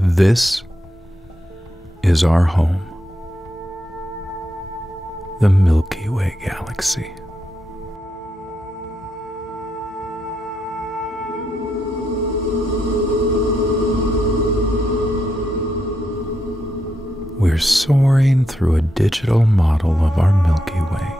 This is our home, the Milky Way galaxy. We're soaring through a digital model of our Milky Way,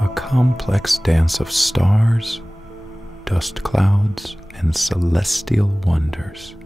a complex dance of stars, dust clouds, and celestial wonders.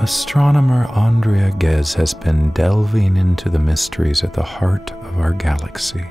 Astronomer Andrea Ghez has been delving into the mysteries at the heart of our galaxy,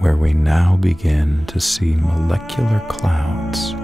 where we now begin to see molecular clouds,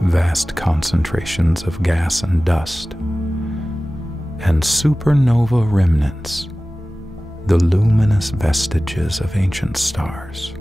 vast concentrations of gas and dust, and supernova remnants, the luminous vestiges of ancient stars.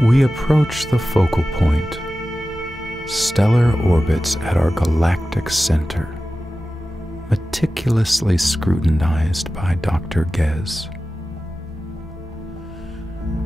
We approach the focal point, stellar orbits at our galactic center, meticulously scrutinized by Dr. Ghez.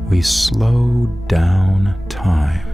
We slow down time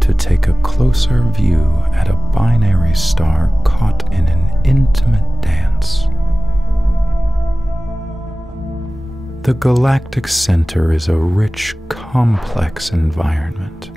to take a closer view at a binary star The galactic center is a rich, complex environment.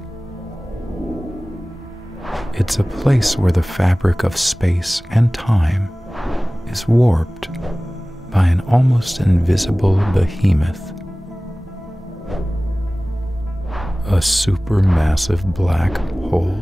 It's a place where the fabric of space and time is warped by an almost invisible behemoth. A supermassive black hole,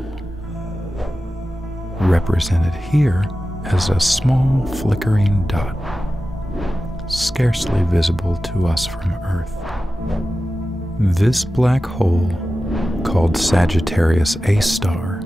represented here as a small flickering dot scarcely visible to us from Earth. This black hole, called Sagittarius A star,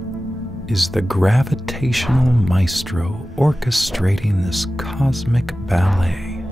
is the gravitational maestro orchestrating this cosmic ballet.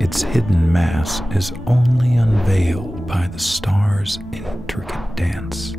Its hidden mass is only unveiled by the star's intricate dance.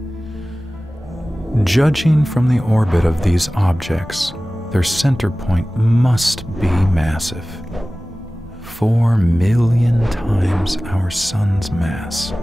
Judging from the orbit of these objects, their center point must be massive. Four million times our sun's mass.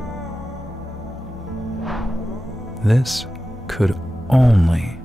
This could only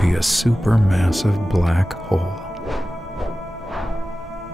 be a supermassive black hole.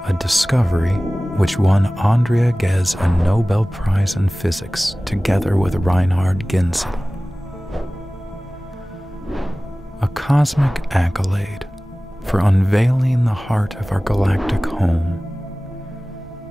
A discovery which won Andrea Ghez a Nobel Prize in Physics together with Reinhard Genzel. A cosmic accolade for unveiling the heart of our galactic home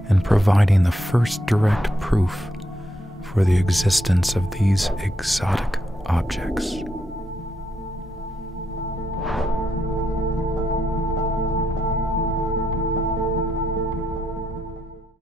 and providing the first direct proof for the existence of these exotic objects.